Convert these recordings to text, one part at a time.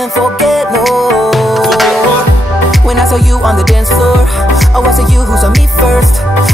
Can't forget, no. When I saw you on the dance floor, oh, I saw you who saw me first.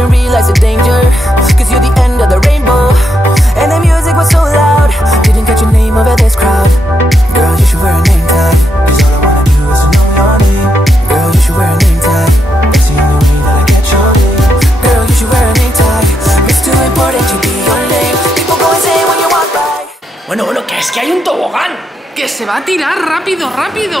Va a tirar rápido, rápido.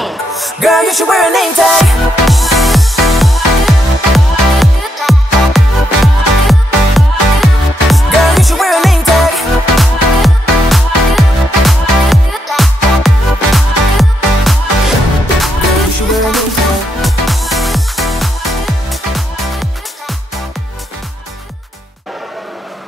Girl, you should wear a name tag.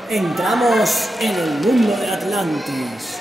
Entramos en el mundo de Atlantis.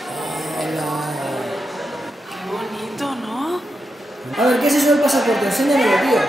A ver, ¿qué es eso del pasaporte? Enséñamelo, tío.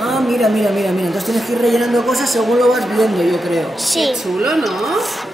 Ah, mira, mira, mira, mira. Entonces tienes que ir rellenando cosas según lo vas viendo, yo creo. Sí. Chulo, ¿no?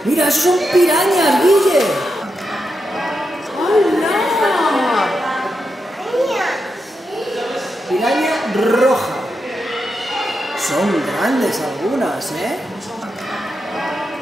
Mira, esos son pirañas, Guille. ¡Hola! Piraña roja. Son grandes algunas, ¿eh?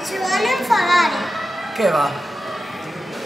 Se van a enfadar. ¿Qué va?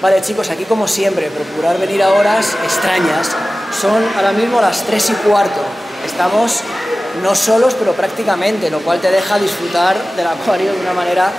Vale, chicos, aquí como siempre, procurar venir a horas extrañas. Son ahora mismo las 3 y cuarto. Estamos no solos, pero prácticamente, lo cual te deja disfrutar del acuario de una manera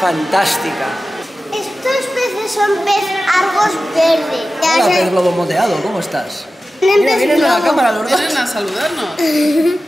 fantástica. Estos peces son pez argos verdes. Ya Hola, pez globo moteado, ¿cómo estás? Mira, vienen a la cámara los dos. Vienen a saludarnos.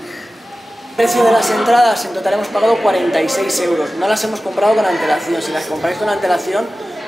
precio de las entradas, en total hemos pagado 46 euros. No las hemos comprado con antelación. Si las compráis con antelación,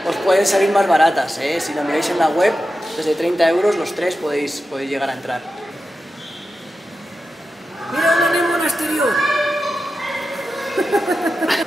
os pueden salir más baratas. ¿eh? Si lo miráis en la web, desde 30 euros los tres podéis, podéis llegar a entrar. ¡Mira un exterior!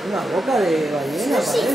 Una boca de ballena, parece.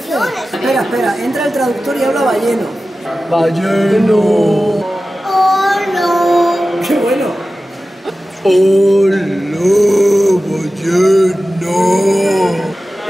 Espera, espera, entra el traductor y habla balleno. ¡Balleno! Oh, no. ¡Qué bueno! ¡Hola, ballena!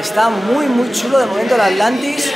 Está muy, muy chulo. De momento el Atlantis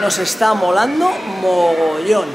nos está molando mogollón.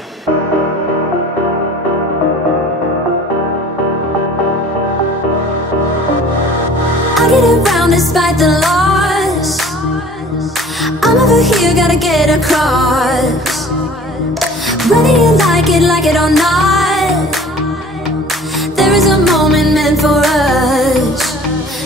I get around despite the loss. I'm over here, gotta get across. Whether you like it, like it or not, there is a moment meant for us.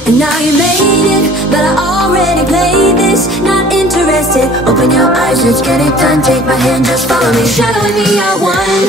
And now you made it, but I already played this. Not interested. Open your eyes, let's get it done. Take my hand, just follow me. Shadowing me, I won.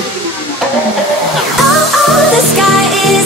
Oh, oh, the sky is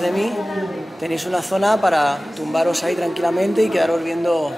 Detrás de mí tenéis una zona para tumbaros ahí tranquilamente y quedaros viendo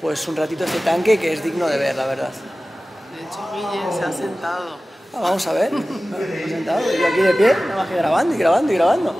pues un ratito este tanque que es digno de ver, la verdad. De hecho, Guille se ha sentado. Ah, vamos a ver. He sentado, yo aquí de pie, nada más que grabando y grabando y grabando.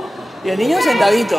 Y el niño sentadito.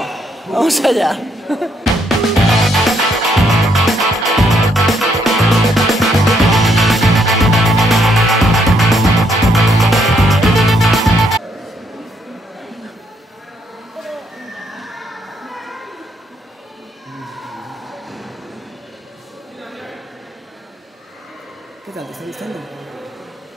Vamos allá.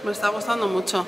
Me está gustando mucho.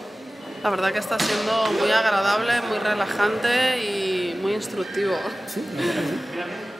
La verdad que está siendo muy agradable, muy relajante y muy instructivo.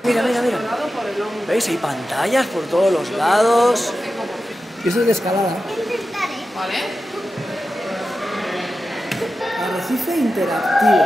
Mira, mira, mira. ¿Veis? Hay pantallas por todos los lados. Y esto es de escalada. ¿Vale? Arrecife interactivo.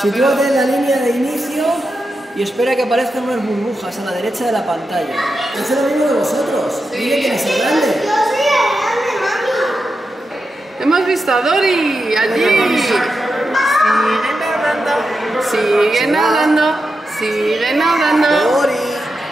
Sitúate en la línea de inicio y espera que aparezcan unas burbujas a la derecha de la pantalla. Hace lo mismo de vosotros. Dile quién es grande. Yo soy el grande, mami. Hemos visto a Dori allí. Sigue nadando, sigue nadando, sigue nadando. Dori.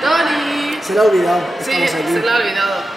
Dori. Se le ha olvidado. Sí, se le ha olvidado.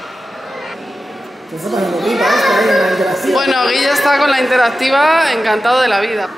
Bueno, Guille está con la interactiva, encantado de la vida.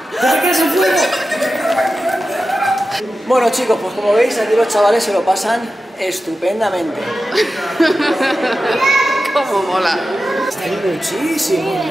¿Qué es el fuego? Bueno chicos, pues como veis aquí los chavales se lo pasan estupendamente. Cómo mola. Hay muchísimos.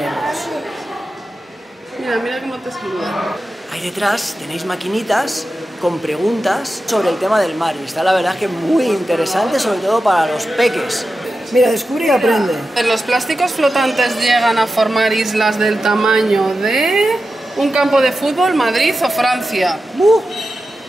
Mira, mira cómo te saluda. Ahí detrás tenéis maquinitas con preguntas sobre el tema del mar y está la verdad que muy interesante, sobre todo para los peques. Mira, descubre y aprende. Los plásticos flotantes llegan a formar islas del tamaño de un campo de fútbol, Madrid o Francia. ¡Uh!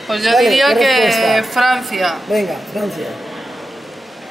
Pues yo Dale, diría ¿qué que? Francia. Venga, Francia.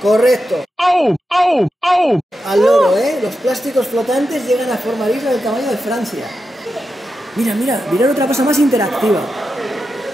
Correcto. Al loro, ¿eh? Los plásticos flotantes llegan a formar islas del tamaño de Francia. Mira, mira, mira otra cosa más interactiva.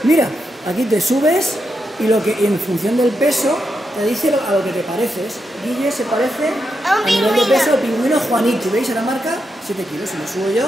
Mira, aquí te subes y lo que en función del peso te dice lo- a lo que te pareces. Guille se parece A un nivel de pingüino. peso al pingüino Juanito. ¿Veis? Ahora marca 7 kilos. Si lo subo yo.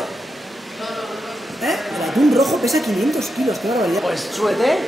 ¿Eh? El atún rojo pesa 500 kilos. ¡Qué barbaridad! Pues súbete.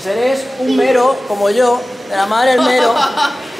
Pues eres un mero, como yo, de la madre el mero.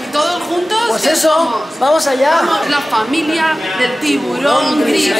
Y todos juntos. Pues ¿qué eso, somos? vamos allá. Somos la familia del tiburón gris.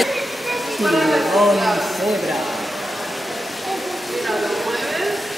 Tiburón cebra.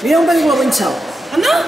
Mira un película pinchado. ¡Anda!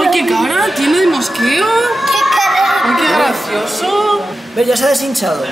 ¡Ay, qué cara! ¿Tiene de mosqueo? ¡Qué cara! ¡Ay, qué gracioso! Ve, ya se ha deshinchado.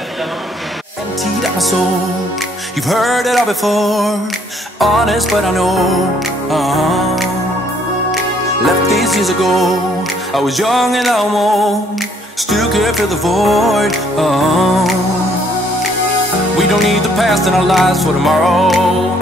You've heard it all before, honest, but I know. Years ago, I was young and I almost still could fill the void. uh We don't need the past in our lives for tomorrow.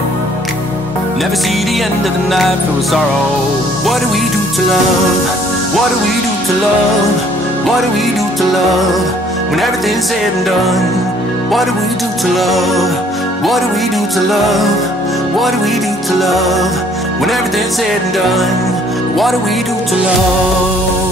Never see the end of the night filled with sorrow. What do we do to love? What do we do to love? What do we do to love? When everything's said and done, what do we do to love? What do we do to love? What do we do to love? When everything's said and done, what do we do to love?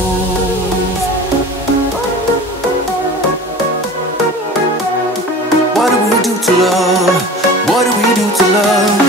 What do we do to love? What do we do to love?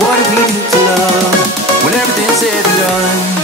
What do we do to love? When everything's said and done.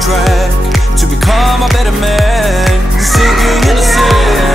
Track to become a better man. Sinking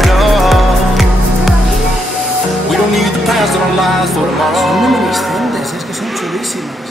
oh. We don't need the past in our lives for Son tomorrow. luminiscentes, es que son chulísimas.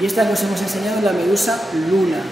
Y esta que os hemos enseñado es la medusa luna.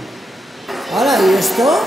Ahora, ¿y esto?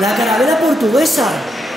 La carabela portuguesa.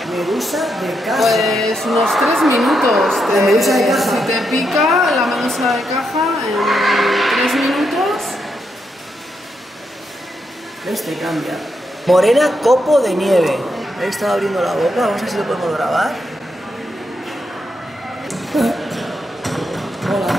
Medusa de caja. Pues unos tres minutos. La medusa de caja. Si te pica la medusa de caja en tres minutos. ¿Ves? Te cambia. Morena copo de nieve. He estado abriendo la boca, vamos a ver si lo podemos grabar. Hola.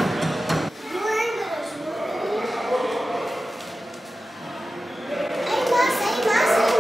Hay más, hay más, hay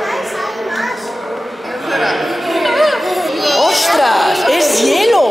más, hay más. ¡Ostras! ¡Es hielo!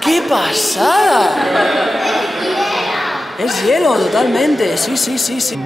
¡Qué pasada! Es hielo, totalmente. Sí, sí, sí, sí.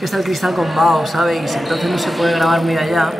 Que está el cristal con vaho, ¿sabéis? Entonces no se puede grabar muy allá.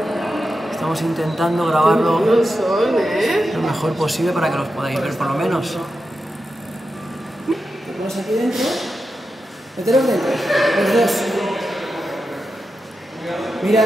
Estamos intentando grabarlo son, ¿eh? lo mejor posible para que los podáis ver, por lo menos. ¿Te pones aquí dentro? Meteros dentro, los dos. Mirad.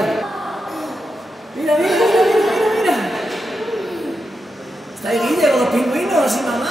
Mira, mira, mira, mira, mira, mira. Está ahí Guille con los pingüinos y mamá.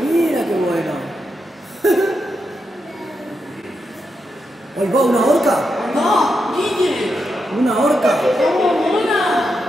Mira qué bueno. ¡Ahí va una orca! ¡No! ¡Guille! ¡Una orca! ¡Cómo mola!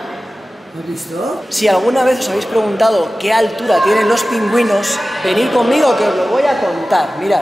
¿Has visto? Si alguna vez os habéis preguntado qué altura tienen los pingüinos, venid conmigo que os lo voy a contar. Mirad.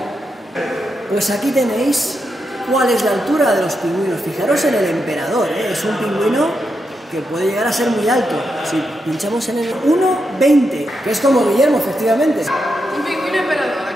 Pues aquí tenéis cuál es la altura de los pingüinos. Fijaros en el emperador, ¿eh? es un pingüino que puede llegar a ser muy alto. Si pinchamos en el 1,20, que es como Guillermo, efectivamente. Un pingüino emperador,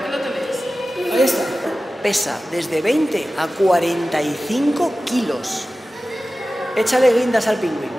Pesa desde 20 a 45 kilos. Échale guindas al pingüino.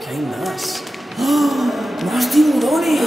¿Qué hay más? ¡Ah! ¡Más tiburones!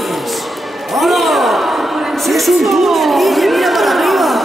¡Hola! ¡Sí es un túnel! ¡Mira para arriba!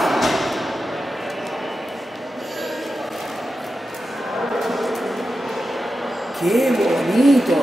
¡Qué bonito!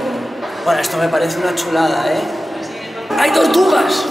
Bueno, esto me parece una chulada, ¿eh? ¡Hay tortugas!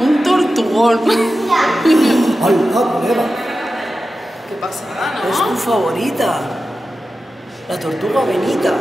Un tortugón. ¡Hola, colega! Qué pasada, Es tu ¿no? favorita. La tortuga Benita.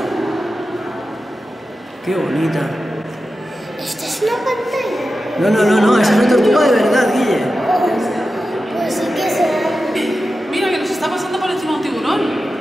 Qué bonita. ¿Esta es una pantalla? No, no, no, no, esa es una tortuga de verdad, Guille. Pues sí que será. Mira que nos está pasando por encima un tiburón.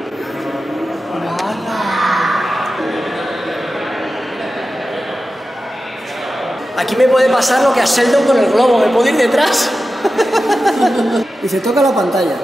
Aquí me puede pasar lo que a Sheldon con el globo, me puedo ir detrás. y se toca la pantalla.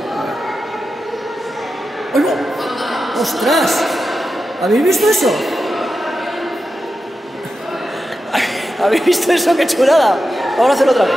¡Ay, no! ¡Ostras! ¿Habéis visto eso? ¿Habéis visto eso? ¡Qué chulada! Vamos a hacerlo otra vez.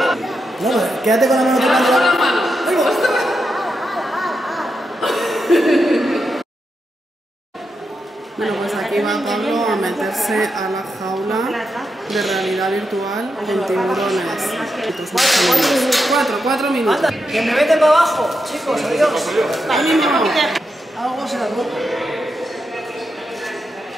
No, pues, quédate con la mano tocando la- ¡Ay, va! Bueno, pues aquí va Pablo a meterse a la jaula de realidad virtual con tiburones. Cuatro, cuatro minutos. ¡Que me meten para abajo! Chicos, adiós. Algo se la.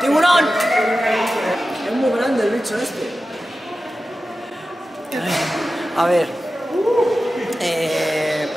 ¡Tiburón! Es muy grande el bicho este. A ver. eh,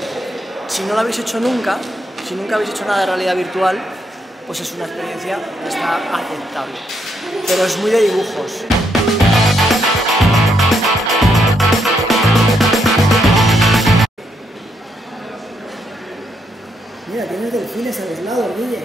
si no lo habéis hecho nunca, si nunca habéis hecho nada de realidad virtual, pues es una experiencia que está aceptable. Pero es muy de dibujos. Mira, tienes delfines a los lados, Guille.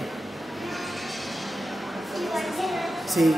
Sí.